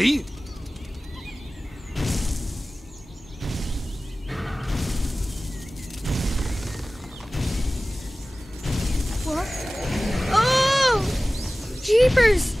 see? What? Oh! Jeepers!